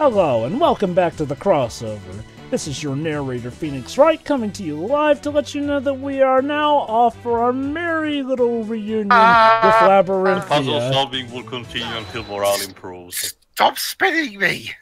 Hello, and welcome back to the crossover. This is your narrator, Phoenix Wright, coming to you live to let you know that we are now off for our merry little reunion Ah, with Puzzle solving will continue until morale improves. Stop spinning me!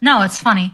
No, it's funny.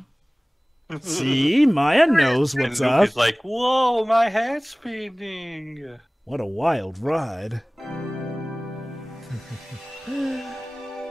See, Maya knows and what's Luke up. is like, whoa, my head's spinning. What a wild ride.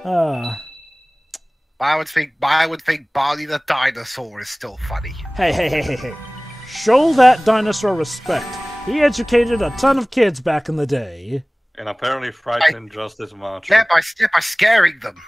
Ah, I would think I would think Barney the dinosaur is still funny. hey, hey, hey, hey, hey. Show that dinosaur respect. He educated a ton of kids back in the day. And apparently frightening just as much. Yeah, by yeah, by scaring them.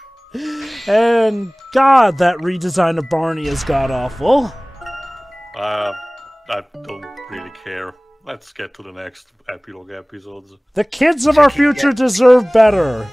And God, that redesign of Barney is god awful. Uh, I don't really care. Let's get to the next epilogue episodes. The kids of our future deserve better.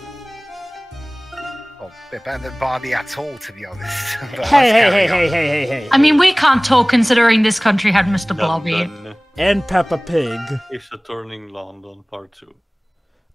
Well, they're better than Barney at all, to be honest. Hey, hey, hey, hey, hey, hey, hey. I mean, we can't talk considering this country had Mr. Blobby. London And Peppa Pig. is a turning London part two.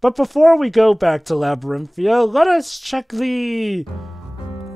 But before we go back to Labyrinthia, let us check the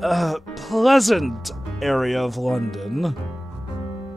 uh, pleasant area of London.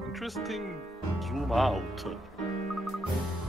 Interesting zoom out.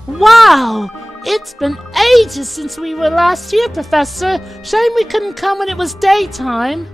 Wow! It's been ages since we were last here, Professor. Shame we couldn't come when it was daytime.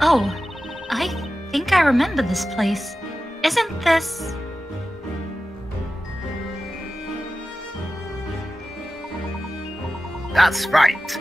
Oh, I think I remember this place. Isn't this. That's right.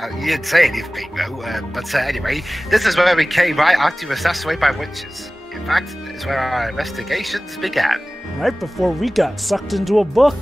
Uh, you didn't say anything though, uh, but uh, anyway, this is where we came right after you were assassinated by witches. In fact, it's where our investigations began. Right before we got sucked into a book.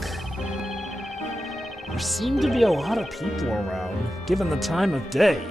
There seem to be a lot of people around, given the time of day.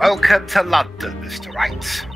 Welcome to London, Mr. Wright.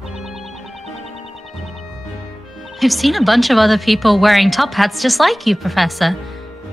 I've seen a bunch of other people wearing top hats just like you, Professor.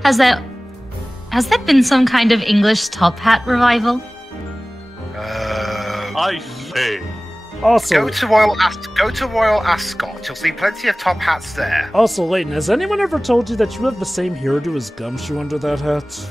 Has there. Has there been some kind of English top hat revival? Uh, I say, Also, go to Royal As- go to Royal Ascot. You'll see plenty of top hats there. also, Layton, has anyone ever told you that you have the same hairdo as Gumshoe under that hat?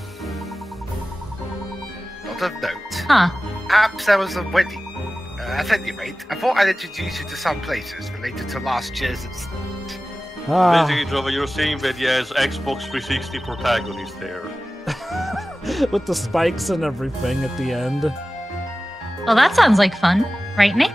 Not of note. Huh. Perhaps there was a wedding. Uh, at any rate, I thought I'd introduce you to some places related to last year's incident. Ah, basically, Jovah, you're saying that yes, Xbox 360 protagonist there. with the spikes and everything at the end. Well, that sounds like fun, right, Nick?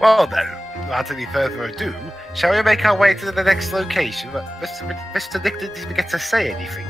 Well then, without any further ado, shall we make our way to the next location? But Mr. Mc- Mr. Nick didn't even get to say anything.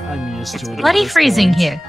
I'm used to it. Bloody freezing point. here.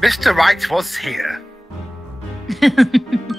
Mr. Wright was here.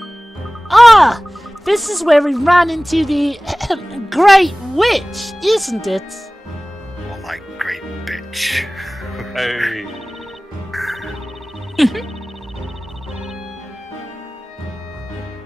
Ah! This is where we ran into the Great Witch, isn't it? Well, like great bitch. Hey.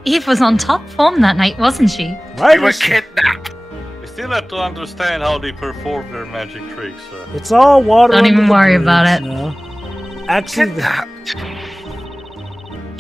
Eve was on top form that night, wasn't she? Right? You were kidnapped. We still have to understand how they perform their magic tricks. Uh, It's all water. Don't even the worry bridge about it. now. Actually, the- Kidnapped.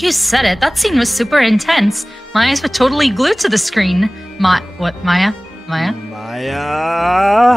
You said it. That scene was super intense. My eyes were totally glued to the screen. My what? Maya? Maya? Maya.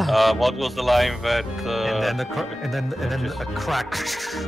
uh, what was the line that? Uh, and then a cr- and then and then a crack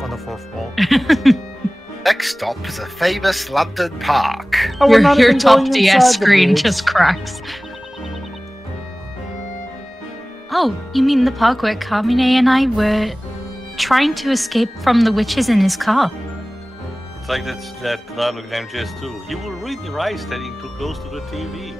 on the fourth wall. Next stop is a famous London park. Oh, we're your not your even top going DS the screen just cracks. Oh, you mean the park where Carmine and I were trying to escape from the witches in his car? It's like that's that dialogue in MGS2. You will read your eyes standing too close to the TV.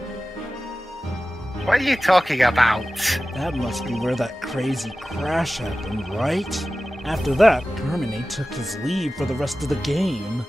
What are you talking about? That must be where that crazy crash happened, right? After that, Carmine took his leave for the rest of the game.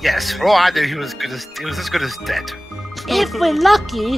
Yes, for all I knew, he was good as he was as good as dead. If we're lucky,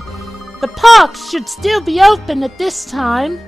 the park should still be open at this time.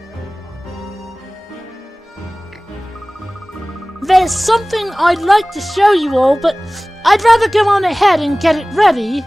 There's something I'd like to show you all, but I'd rather go on ahead and get it ready.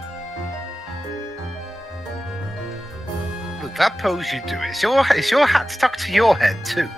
Look, that pose you do is your is your hat stuck to your head too.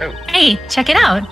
Oh, Hey, check it out.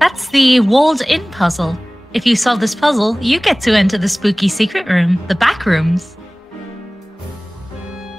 That's the walled in puzzle. If you solve this puzzle, you get to enter the spooky secret room, the back rooms.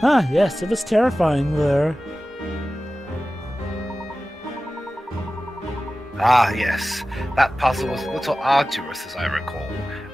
Ah, yes, it was terrifying there. Ah, yes. That puzzle was a little arduous, as I recall.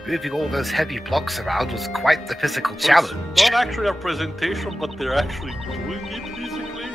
Moving all those heavy blocks around was quite the physical It's challenge. not actually a presentation, but they're actually doing it physically.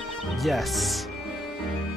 Yes.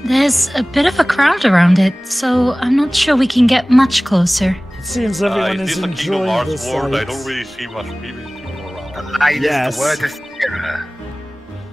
There's a bit of a crowd around it, so I'm not sure we can get much closer. It seems Uh, everyone is is this a enjoying Hearts this. world? I don't really see much people people around. The line Yes. is the word.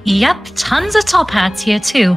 Yep, tons of top hats here too.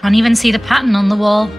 Can't even see the pattern on the wall.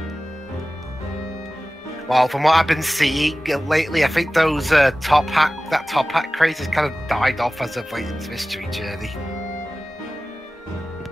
Well, from what I've been seeing uh, lately, I think those uh, top hat, that top hat craze has kind of died off as of Layton's mystery journey.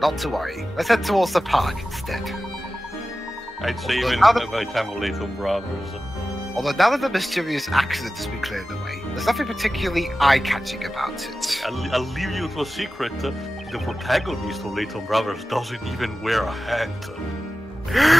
Not to worry. Let's head towards the park instead. I'd say Well, even now that- by the time of Layton Brothers. Although now that the mysterious accident has been cleared away, there's nothing particularly eye-catching about it. I'll, I'll leave you to a secret. uh, The protagonist of Layton Brothers doesn't even wear a hat.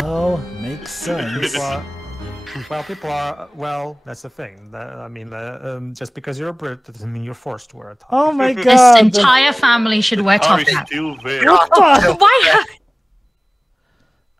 Well, makes sense. People are, well, people are. Well, that's the thing. I mean, uh, um, just because you're a Brit doesn't mean you're forced to wear a top. Oh my god. the- entire family should wear top Harry's hats. still there. Why?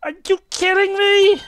Are you kidding me?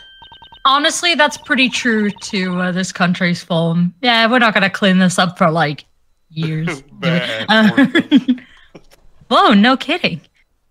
Honestly, that's pretty true to uh, this country's form. Yeah, we're not gonna clean this up for like years. Uh. Whoa, no kidding.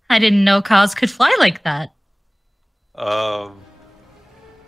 I didn't know cars could fly like that. Um,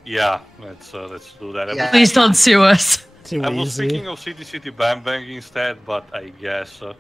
yeah, let's uh, let's do that. Yeah. Please don't sue us. Too I was easy. thinking of City City Bam Bang instead, but I guess uh,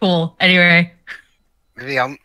Cool. Anyway, Moving on.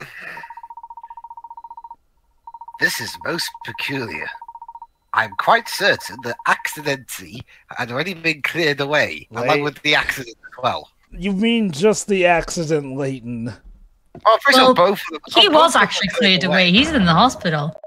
This is most peculiar. I'm quite certain that accidentally had already been cleared away, Wait. along with the accident as well. You mean just the accident, Layton? Oh, first Well, of both of them. he was actually cleared away. He's in the hospital.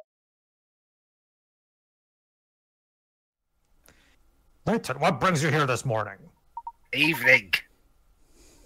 Layton, what brings you here this morning? Evening.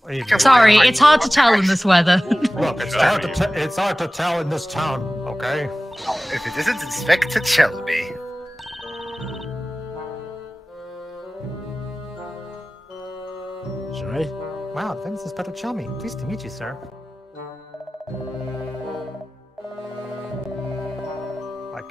Evening. Come Sorry, it's hard to tell in this weather. Look, it's hard to te- it's hard to tell in this town. Okay. If it isn't Inspector Shelby. Should I? Wow, thanks, Inspector Chelmey. Pleased to meet you, sir.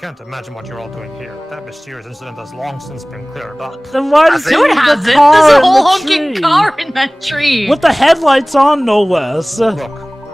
Can't imagine what you're all doing here. That mysterious incident has long since been cleared up. Then why does he think- No, it leave hasn't. the There's a whole honking tree? car in that tree. With the headlights on, no less. Look,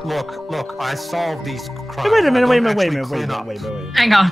look, look! I solved these crimes. Wait a minute, wait a minute, wait a minute, wait a minute, wait a minute, wait a minute. Hang on.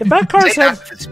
If that car's Say had... that, it's-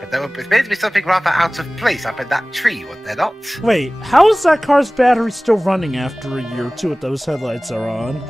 But there would appear to be something rather out of place up in that tree, would there not? Wait, how is that car's battery still running after a year or two if those headlights are on?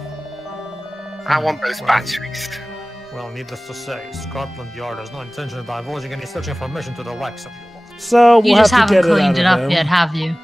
I want those batteries. Well, needless to say, Scotland Yard has no intention of divulging any such information to the likes of you. So we'll you just have to haven't get cleaned it, it out up of yet, him. have you?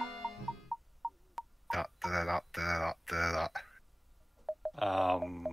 Um,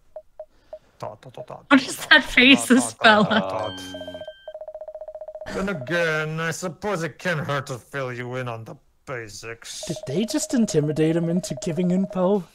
What dot, is dot, that dot, face dot, spell? dot, dot. um, Then again, I suppose it can hurt to fill you in on the basics. Did they just intimidate him into giving info?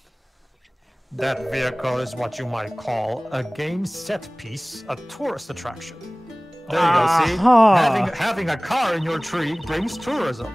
That vehicle is what you might call a game set piece, a tourist attraction. There you go, ah, see? Aha. Having, having a car in your tree brings tourism.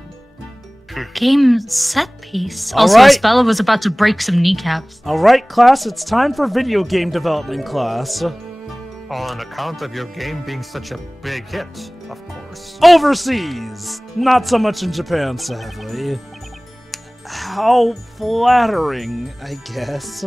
Game set piece. All Also, right. Spella was about to break some kneecaps. Alright, class, it's time for video game development class. On account of your game being such a big hit, of course. Overseas! Not so much in Japan, sadly. How flattering, I guess.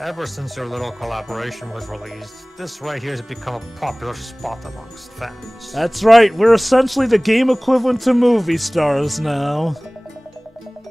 Ever since your little collaboration was released, this right here has become a popular spot amongst fans. That's right, we're essentially the game equivalent to movie stars now.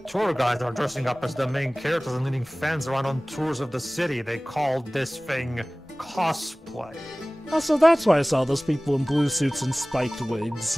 Tour guides are dressing up as the main characters and leading fans around on tours of the city. They called this thing cosplay. So that's why I saw those people in blue suits and spiked wigs.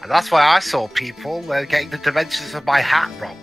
And that's why I saw people uh, getting the dimensions of my hat wrong.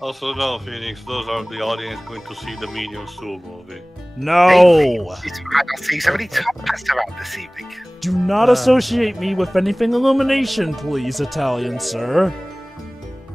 Also, no, Phoenix, those aren't the audience going to see the Minions 2 movie. No! It's- I don't see so many top around this evening. Do not Uh. associate me with anything Illumination, please, Italian sir.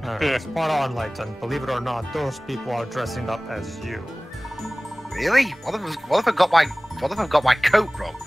Alright, spot on, Layton. Believe it or not, those people are dressing up as you. Really? What if, what if I got my what if I got my coat wrong?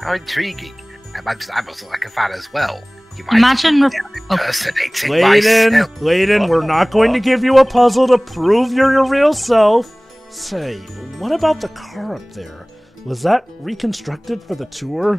How intriguing! I imagine I'm also like a fan as well. You might Imagine. Rep- impersonating oh. Layton, myself. Layton, we're not going to give you a puzzle to prove you're your real self. Say, what about the car up there? Was that reconstructed for the tour?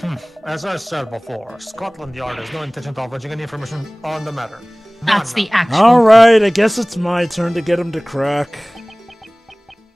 Hmm. As I said before, Scotland Yard has no intention of divulging any information on the matter. That's None. the actual. Alright, I guess it's my turn to get him to crack.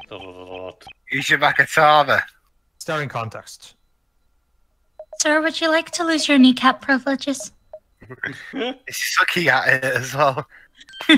Dot. Use your Magatama. Staring context. Sir, would you like to lose your kneecap privileges? He's looking at it as well.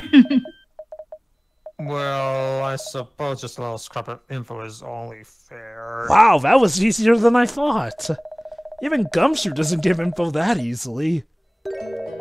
Well, I suppose just a little scrap of info is only fair. Wow, that was easier than I thought. Even Gumshoe doesn't give info that easily.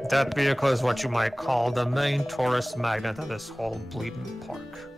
That vehicle is what you might call the main tourist magnet of this whole bleeding park.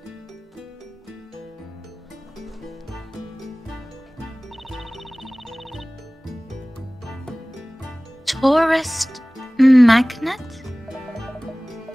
Tourist magnet?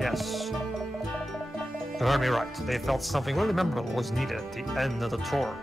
Yes. You heard me right. They felt something really memorable was needed at the end of the tour.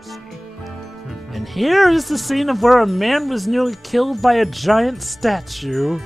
And here is the scene of where a man was nearly killed by a giant statue.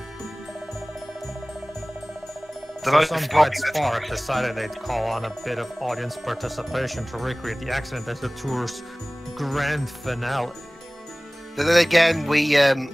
The So most some bright popular- spark decided they'd call on a bit of audience participation to recreate the accident as the tour's grand finale. But then again, we um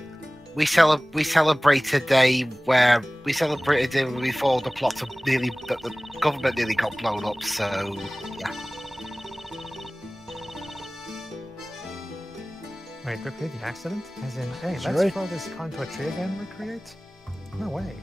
we cele- we celebrate a day where we celebrate a day before the plot of nearly that the government nearly got blown up. So yeah, Wait, recreate the accident? As in, hey, That's let's right. throw this car into a tree again recreate? No way.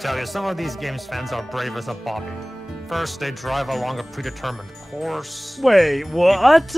Tell you, some of these games fans are brave as a bobby. First, they drive along a predetermined course. Wait, what?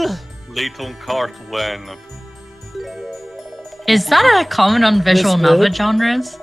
Layton Cart when Is that a comment on visual novel genres?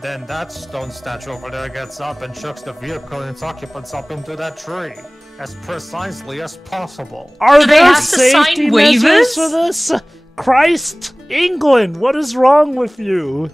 Then that stone statue over there gets up and chucks the vehicle and its occupants up into that tree as precisely as possible. Are Do they there have to sign safety measures waivers? for this? Christ, England, what is wrong with you?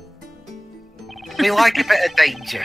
We like a bit of danger.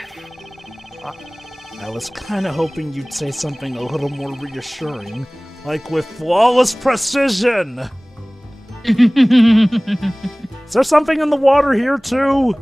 I was kind of hoping you'd say something a little more reassuring, like with flawless precision. Is there something in the water here too?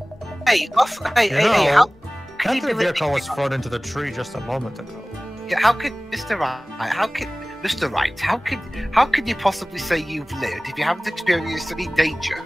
Hey, off, hey, You hey, hey, how, know, can you that vehicle was thrown into the tree just a moment ago. Yeah, how could Mr. Wright? How could Mr. Wright? How could how could you possibly say you've lived if you haven't experienced any danger?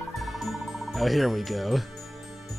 Oh, here we go.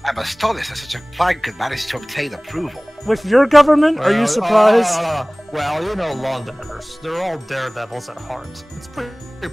I'm astonished that such a plan could manage to obtain approval. With your government, are you surprised? uh, well, you know Londoners. They're all daredevils at heart. It's pretty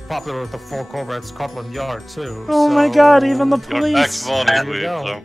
popular with the folk over at Scotland Yard, too. oh my god, even the police. next one There is you with go. so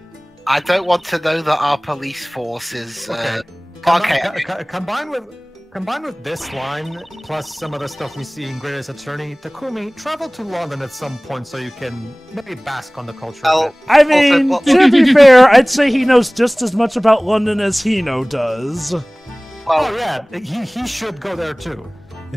I don't want to know that our police force is. Uh, Com- okay, co- co- combined with combined with this line, plus some of the stuff we see in Great Ace Attorney, Takumi, travel to London at some point so you can maybe bask on the culture. a well, bit. I mean, well- to be fair, I'd say he knows just as much about London as Hino does. Oh yeah, he he should go there too.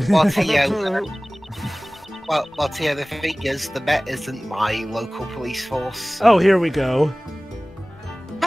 well, Teo, well, well, Teo, the thing is, the Met isn't my local police force. Oh, here we go.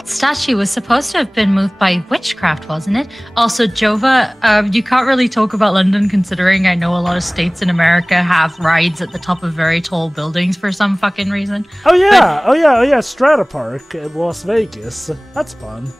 That statue was supposed to have been moved by witchcraft, wasn't it? Also, Jovah, uh, you can't really talk about London considering I know a lot of states in America have rides at the top of very tall buildings for some fucking reason. Oh yeah, oh yeah, oh yeah, Strata Park in Las Vegas. That's fun.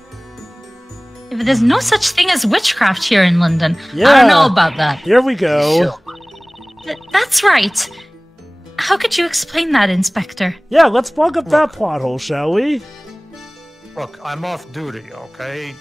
But there's no such thing as witchcraft here in London. Yeah. I don't know about that. Here we go. Th- that's right. How could you explain that, Inspector? Yeah, let's plug up that plot hole, shall we? Look, I'm off duty, okay?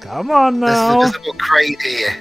Come on now. This now. is invisible crane here.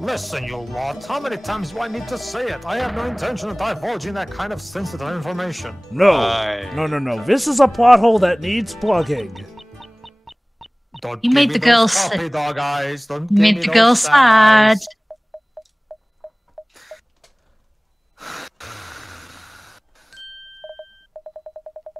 Listen, you lot, how many times do I need to say it? I have no intention of divulging that kind of sensitive information. No, Aye. no, no, no. This is a plot hole that needs plugging. Don't You made the those girl sa- dog eyes. Don't You made the those girl sad.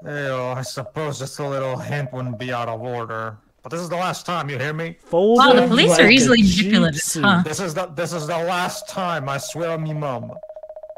Eyes. Ew, I suppose just a little hint wouldn't be out of order. But this is the last time, you hear me? Fold Wow, the police like are easily cheap manipulative, huh? This is the this is the last time, I swear on me mum.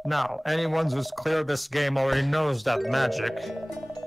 Now, anyone who's cleared this game already knows that magic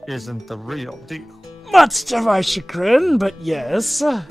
isn't the real deal. Much to my chagrin, but yes. Yeah,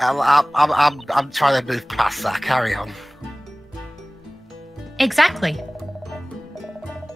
I'm, I'm, I'm, I'm, I'm trying to move past that. Carry on. Exactly.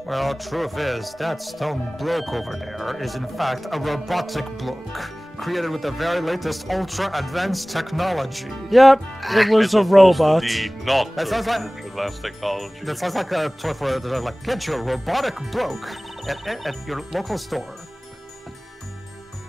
Well, truth is, that stone bloke over there is in fact a robotic bloke, created with the very latest ultra advanced technology. Yep, it was a robot. The not That sounds like- advanced technology. That sounds like a toy for they're like get your robotic bloke at, at, at your local store.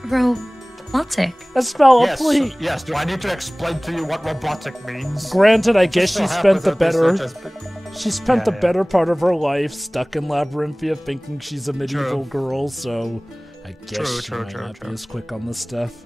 Robotic. Espella, yes, please. yes. Do I need to explain to you what robotic means? Granted, I guess she spent the better. She spent Yeah, the yeah. better part of her life stuck in Labyrinthia thinking she's a medieval True. girl, so I guess True, she true, might true, not true. be as quick on this stuff.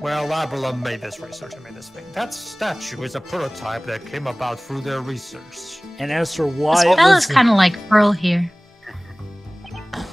Well, Labralum made this research and made this thing. That statue is a prototype that came about through their research. And as for why it Bella's was... kind of like Pearl here.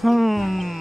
Hmm...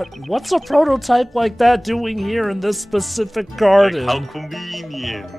But what's a prototype like that doing here in this specific Like, garden? how convenient.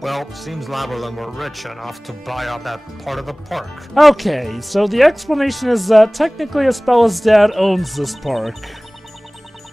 Well, seems Labralum were rich enough to buy out that part of the park. Okay, so the explanation is that technically Espella's dad owns this park.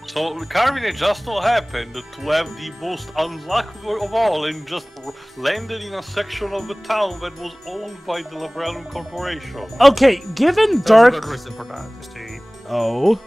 So Carvin it just so happened to have the most unlucky of all and just landed in a section of the town that was owned by the Labralum Corporation. Okay, given There's a good reason for that, you see. Oh?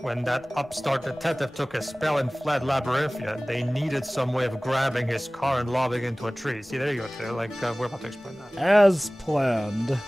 When that upstart detective took Espella and fled Labyrinthia, they needed some way of grabbing his car and lobbing into a tree. See, there you go, too. Like, uh, we're about to explain that. As planned.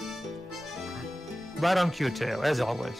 Right on cue, too, as always.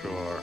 Sure.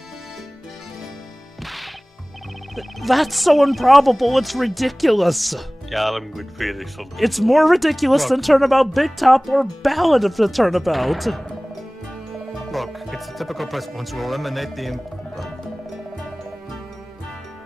That's so improbable, it's ridiculous. Yeah, I'm good Felix on this. It's more ridiculous Look. than Turnabout Big Top or Ballad of the Turnabout. Look, it's a typical press Once you eliminate the.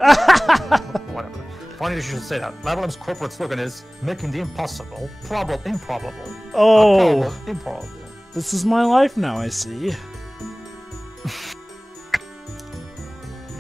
Whatever. Funny you should say that. Lavalum's corporate slogan is making the impossible probable improbable. Oh, Probable, improbable. this is my life now, I see.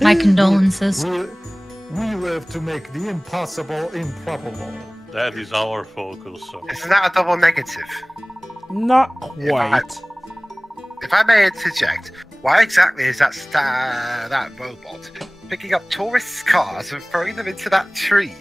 My condolences. We, we live to make the impossible improbable. That is our focus. So. Isn't that a double negative? Not quite. If I may interject, why exactly is that sta- that robot picking up tourists' cars and throwing them into that tree?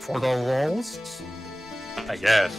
For the walls? I guess.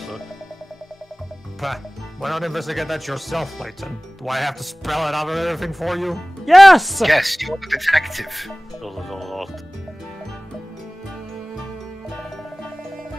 Pah, why not investigate that yourself, Layton? Do I have to spell it out and everything for you? Yes! Yes, you're the detective.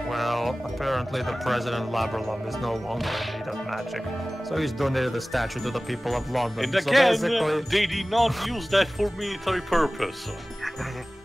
Well, apparently the president of Labralum is no longer in need of magic, so he's donated the statue to the people of London. And so again, basically, they did not use that for military purpose.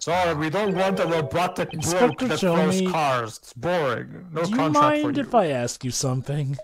sorry, we don't want a robotic bloke Inspector that throws cars. It's boring. No Do you mind you. if I ask you something?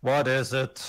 What is it?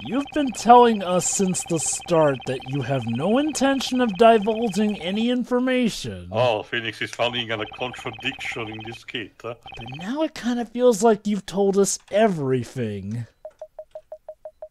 You've been telling us since the start that you have no intention of divulging any information. Oh, Phoenix is finding a contradiction in this kit. Huh? But now it kind of feels like you've told us everything.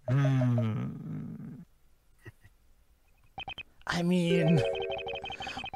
Hmm. I mean,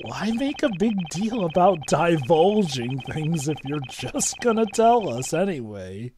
why make a big deal about divulging things if you're just gonna tell us anyway?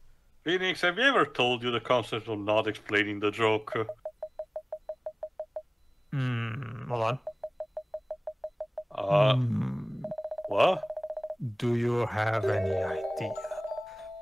Phoenix, have you ever told you the concept of not explaining the joke? Hmm. Hold on. Uh, Hmm. what? Do you have any idea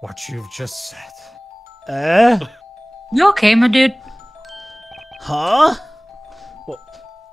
what you've just said? Eh? You okay, my dude? Huh? What,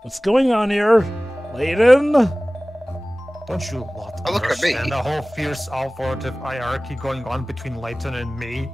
what's going on here? Layton? Don't you lot Oh, look at me. understand the whole fierce authoritative hierarchy going on between Layton and me?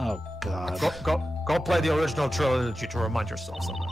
Oh, God. Go, go, go play the original trilogy to remind yourselves of that.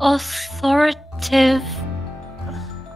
Authoritative.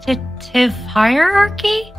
authoritative hierarchy?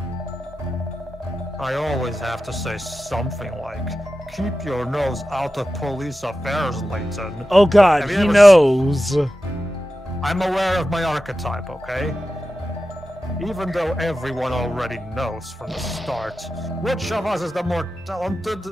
I always have to say something like, keep your nose out of police affairs, Layton. Oh, God, Have he ever s- knows. I'm aware of my archetype, okay? Even though everyone already knows from the start, which of us is the more talented?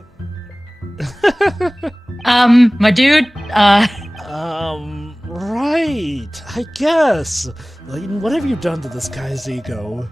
Um, my dude, uh, Um, right. I guess. Layton, what have you done to this guy's ego?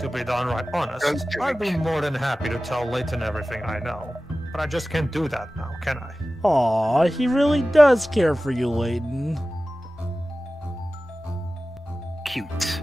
To be downright honest, I'd it. be more than happy to tell Layton everything I know. But I just can't do that now, can I? Aw, he really does care for you, Layton. cute.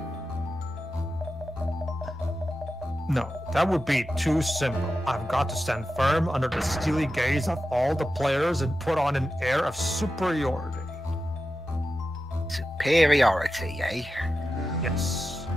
No, that would be too simple. I've got to stand firm under the steely gaze of all the players and put on an air of superiority. Superiority, eh? Yes.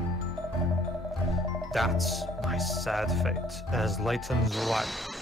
That's my sad fate as Layton's rival.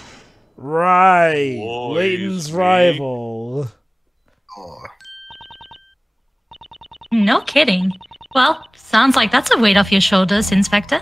Right. Boys, Layton's rival. Oh. No kidding. Well, sounds like that's a weight off your shoulders, Inspector.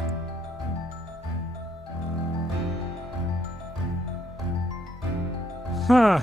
Huh.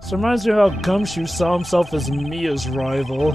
This reminds me of how Gumshoe saw himself as Mia's rival.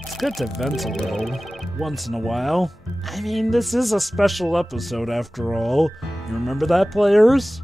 It's good to vent a little, once in a while. I mean, this is a special episode after all. You remember that, players?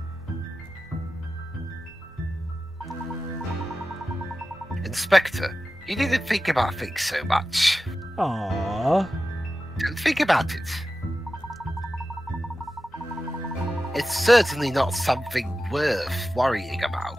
Inspector, you didn't think about things so much. Aww. Don't think about it. It's certainly not something worth worrying about.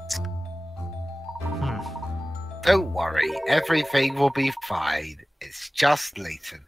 Don't worry, everything will be fine. It's just Layton.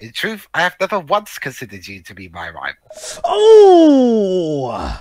In truth, I have never once considered you to be my rival. Oh!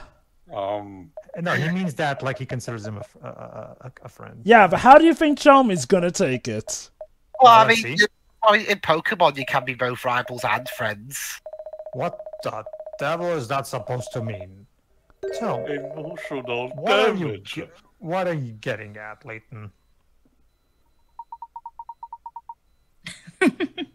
Um, No, he means that like he considers him a a friend. Yeah, but how do you think Chelmey's gonna take it? Well, I let's mean, well, in Pokemon, you can be both rivals and friends. What the devil is that supposed to mean? Tell emotional what are you, damage. what are you getting at, Layton?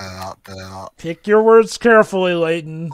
Uh, Pick your words carefully, Layton.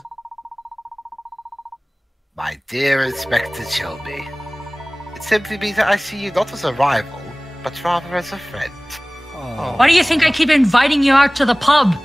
My dear Inspector Chelby, it simply means that I see you not as a rival, but rather as a friend. Aw. Why do you think I keep inviting you out to the pub?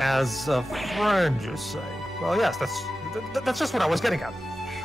As a friend, you say? Well, yes, that's th- th- that's just what I was getting at.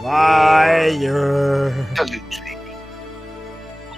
Liar. Absolutely.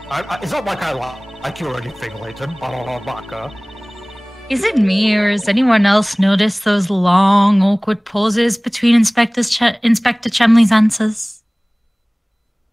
I, I, it's not like I li- like you or anything, Layton. Baka. Is it me, or has anyone else noticed those long, awkward pauses between Inspector's Ch- Inspector Chumley's answers?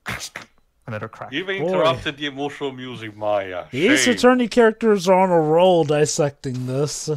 Another crack. You've Boy. interrupted the emotional music, Maya. These Shame. attorney characters are on a roll dissecting this.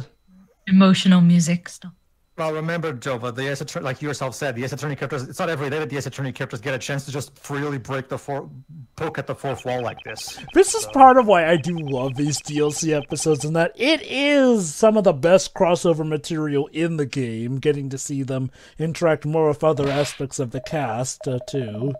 Emotional music stuff. Well, remember, Jovah, the S attorney, like you yourself said, the S attorney characters. It's not every day that the S attorney characters get a chance to just freely break the four, poke at the fourth wall like this. This is part of why I do love these DLC episodes, in that it is some of the best crossover material in the game, getting to see them interact more with other aspects of the cast, uh, too.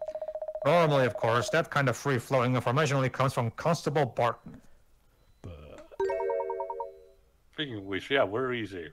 Normally, of course, that kind of free-flowing information only comes from Constable Barton. But... Speaking of which, yeah, where is he?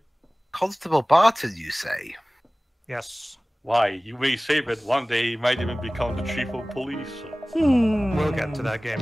Constable Barton, you say? Yes, Why? You may say that one day he might even become the chief of police. Hmm. we'll get to that game.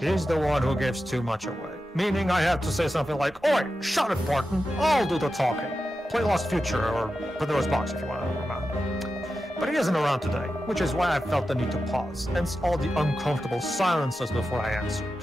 He's the one who gives too much away. Meaning, I have to say something like, "Oi, shut it, Barton! I'll do the talking." Play Lost Future or Pandora's Box if you want to remember. But he isn't around today, which is why I felt the need to pause, hence all the uncomfortable silences before I answered.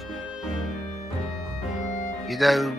You know,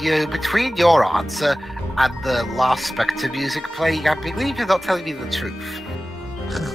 you know, between your answer and the last Spectre music playing, I believe you're not telling me the truth.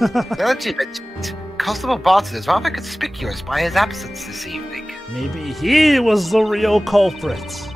now that you mentioned it, Constable Barton is rather conspicuous by his absence this evening. Maybe he was the real culprit.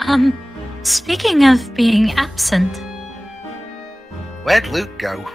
Um, speaking of being absent, Where'd Luke go?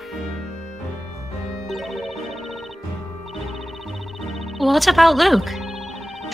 what about Luke?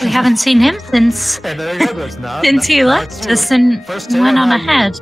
We haven't seen him since And there you go, not. since he left us and First went on I- ahead.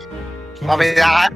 I mean, I,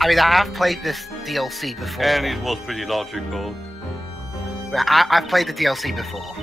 I mean, I have played this DLC before. And it was pretty logical. I, I've played the DLC before.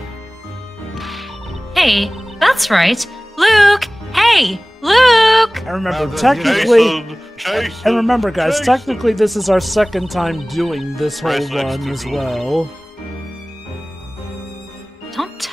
Hey, that's right, Luke. Hey, Luke. I remember, Well, technically. Jason! Jason! And remember, guys, Jason! technically, this is our second time doing this whole Press run as go. well.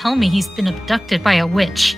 Don't tell me he's been abducted by a witch.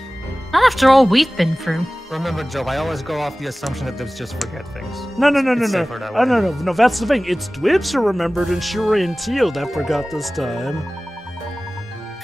Not after all we've been through. Remember, Joe, I always go off the assumption that those just forget things. No, no, no, no, It's no. safer that Oh, no, no, no. That's the thing. It's Dwibs who remembered and Shuri and Teo that forgot this time.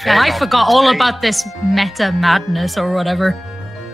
Fair Yeah, I forgot all hey, about this meta madness or whatever.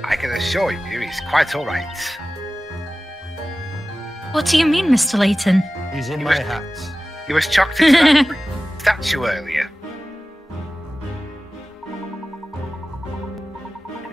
I can assure you, he's quite all right. What do you mean, Mr. Layton? He's in my hat. He was chucked into that statue earlier.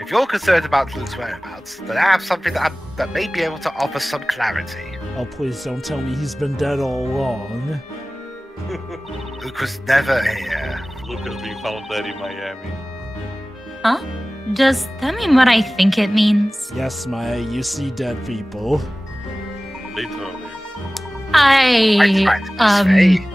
If you're concerned about Luke's whereabouts, then I have something that, I'm, that may be able to offer some clarity. Oh, please don't tell me he's been dead all along. Luke was never here. Luke has been found dead in Miami. Huh? Does that mean what I think it means? Yes, Maya, you see dead people. Literally. I tried to um say,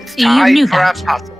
it's you time knew for that.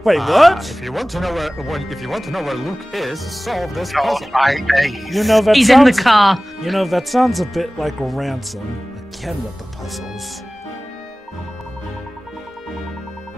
A puzzle. Wait, Ah, what? If you want to know where, when, if you want to know where Luke is, solve this Oh, puzzle. my days. You know that he's in the sounds. car. You know that sounds a bit like ransom. Again with the puzzles.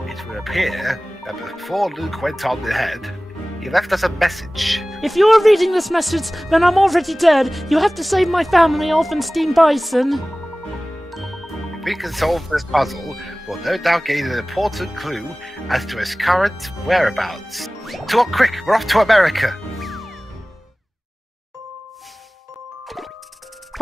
It would appear that before Luke went on ahead, he left us a message. If you are reading this message, then I'm already dead. You have to save my family, Elfenstein Bison. If we can solve this puzzle, we'll no doubt gain an important clue as to his current whereabouts. Talk quick, we're off to America.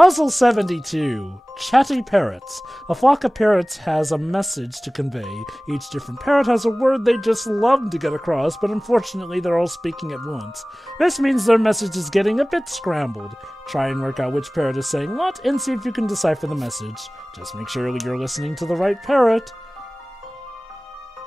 Puzzle 72 Chatty Parrots. A flock of parrots has a message to convey. Each different parrot has a word they just love to get across, but unfortunately they're all speaking at once. This means their message is getting a bit scrambled. Try and work out which parrot is saying what and see if you can decipher the message. Just make sure you're listening to the right parrot.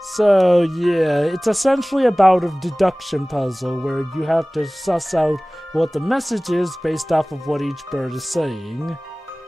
So, yeah, it's essentially a bout of deduction puzzle where you have to suss out what the message is based off of what each bird is saying.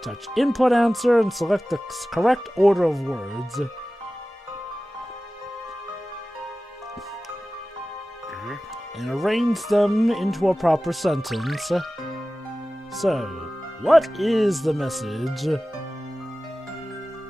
Touch input answer and select the correct order of words. Mm-hmm. And arrange them into a proper sentence. So, what is the message?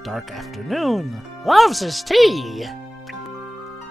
Dark afternoon. Loves his tea.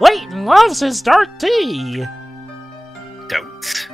Layton loves his dark tea. Don't.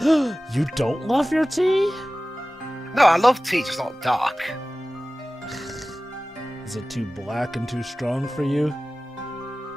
You don't love your tea? No, I love tea, just not dark. Is it too black and too strong for you?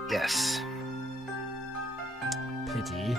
Yes. Pity.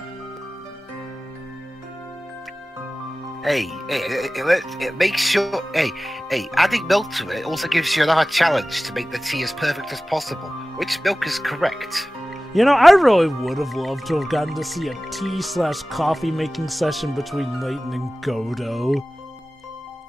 Hey, hey, it, it, it makes sure. Hey, hey, adding milk to it also gives you another challenge to make the tea as perfect as possible. Which milk is correct? You know, I really would have loved to have gotten to see a tea slash coffee making session between Layton and Godot.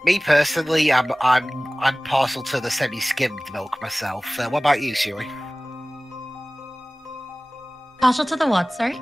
Me personally, I'm I'm I'm partial to the semi-skimmed milk myself. Uh, what about you, Shui? Partial to the what, sorry?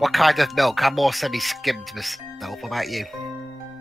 What kind of milk? I'm more semi-skimmed myself. What about you?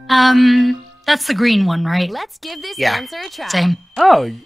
Um, that's the green one, right? Let's give this Yeah. answer a try. Same. Oh, y-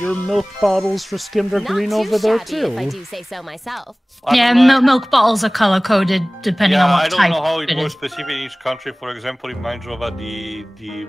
your milk bottles for skimmed are Not green too over there too. If I do say so myself. I yeah, don't milk bottles are color coded depending yeah, on what type. I don't type know how it it was specific in each country. For example, in Manjova, the the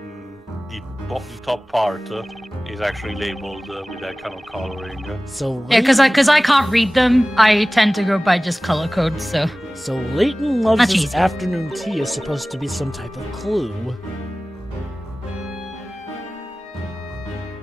the, the top part uh, is actually labeled uh, with that kind of coloring. So Yeah, because I because I can't read them, I tend to go by just color code. So so Layton loves Much his easier. afternoon tea is supposed to be some type of clue.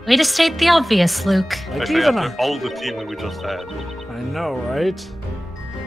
Way to state the obvious, Luke. Like Especially even after a, all the team that we just had. I know, right?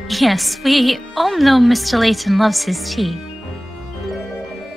Yes, we all know Mr. Layton loves his tea.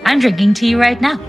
I'm drinking tea right now.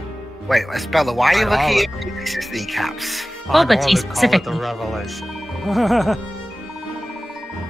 Wait, Bella, why are you looking at Lisa's kneecaps? I'd Boba tea only call it specifically. the revelation.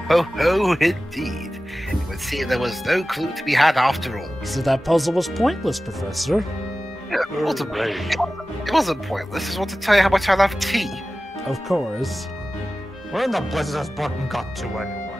Oh, oh, indeed. It would seem there was no clue to be had after all. so that puzzle was pointless, Professor. Yeah, it wasn't, Right. it wasn't pointless. I just wanted to tell you how much I love tea. Of course. Where in the blazes has Barton got to anyway?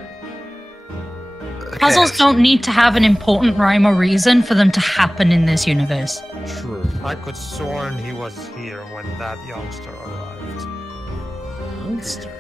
Puzzles Yes. don't need to have an important rhyme or reason for them to happen in this universe. True. I could sworn he was here when that youngster arrived. Youngster?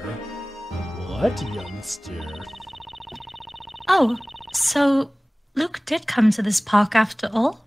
What youngster? Oh, so Luke did come to this park after all?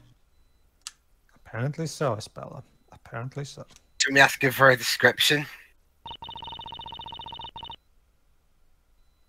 Apparently so, Espella. Apparently so. Do me asking for a description?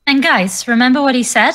And guys, remember what he said?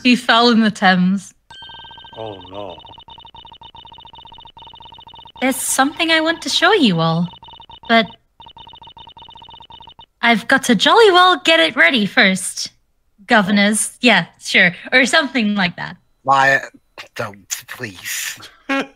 he fell in the Thames. Oh no. There's something I want to show you all, but I've got to jolly well get it ready first. Governors, yeah, sure, or something like that. Maya, don't, please. Don't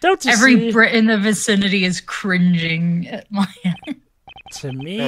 don't you Every see? Brit in the vicinity is cringing at my To me,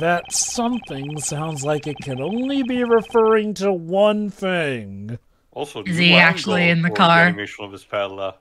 that something sounds like it can only be referring to one thing. Also, Is he actually in the car? animation of his paddler.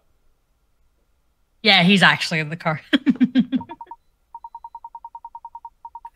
Yeah, he's actually in the car.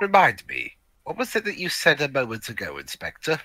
Remind me, what was it that you said a moment ago, Inspector?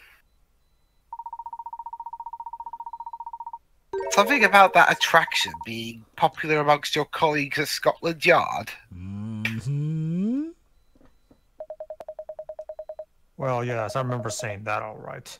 Something about that attraction being popular amongst your colleagues at Scotland Yard? hmm Well, yes, I remember saying that. All right.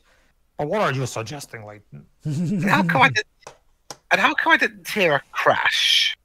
But what are you suggesting, Layton? And how come I didn't, and how come I didn't hear a crash?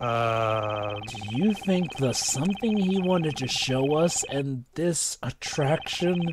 Uh, Do you think the something he wanted to show us and this attraction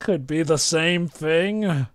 could be the same thing?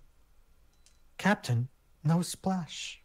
Captain, no splash.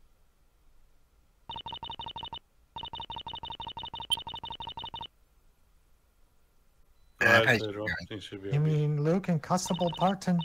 Right, I- Pedro. Things should be You mean Luke and Constable Barton?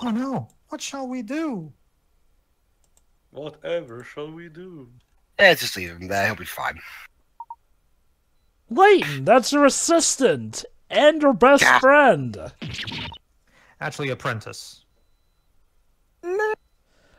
Oh no, what shall we do? Whatever shall we do? Yeah, just leave him there. He'll be fine. Layton, that's your assistant and your best Yeah. friend. Actually, apprentice.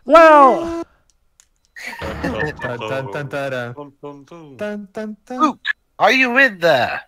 Well. Luke, are you in there?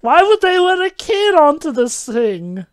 why would they let a kid onto this thing? I'm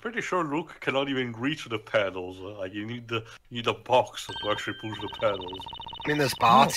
pretty sure Luke cannot even reach the pedals. uh, Like you need the you need a box to actually push the pedals. I mean, there's Bart.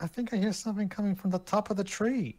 I think I hear something coming from the top of the tree.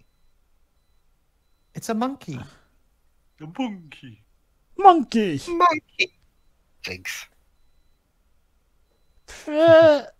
It's a monkey. A monkey. Monkey. Monkey. Jinx. Professor.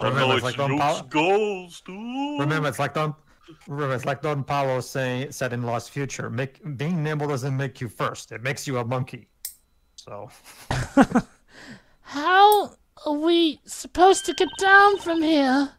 Oh Remember, it's it's like Don Luke's goals, dude. Remember, it's like Don. Remember, it's like Don Paolo say, said in Lost Future. Make being nimble doesn't make you first; it makes you a monkey. So How are we supposed to get down from here?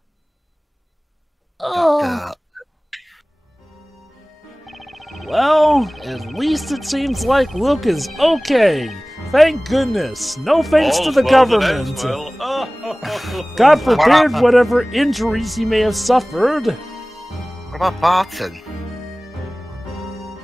Well, at least it seems like Luke is okay. Thank goodness. No thanks to the well government. well. God forbid happened? whatever injuries he may have suffered. what about Barton?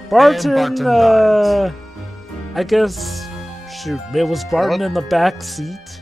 Barton, Barton uh, I guess, shoot, it was Barton in the back seat.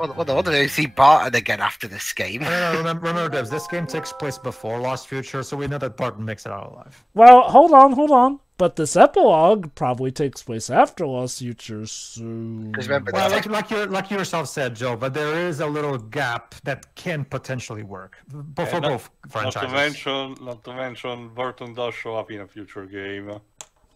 Well, well, no wonder they see Barton again after this game. no, no, remember, remember, Debs, this game takes place before Lost Future, so we know that Barton makes it out alive. Well, hold on, hold on. But this epilogue probably takes place after Lost Future, so. Remember, Well, like, like you like you yourself said, Joe, but there is a little gap that can potentially work b- for And not- both Not to franchises. mention, not to mention, Burton does show up in a future game.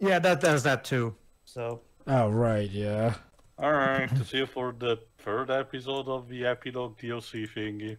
Yeah, that does that too. So Oh, right, yeah. All right, to see you for the third episode of the Epilogue DLC thingy.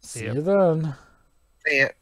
See ya. you then. see it.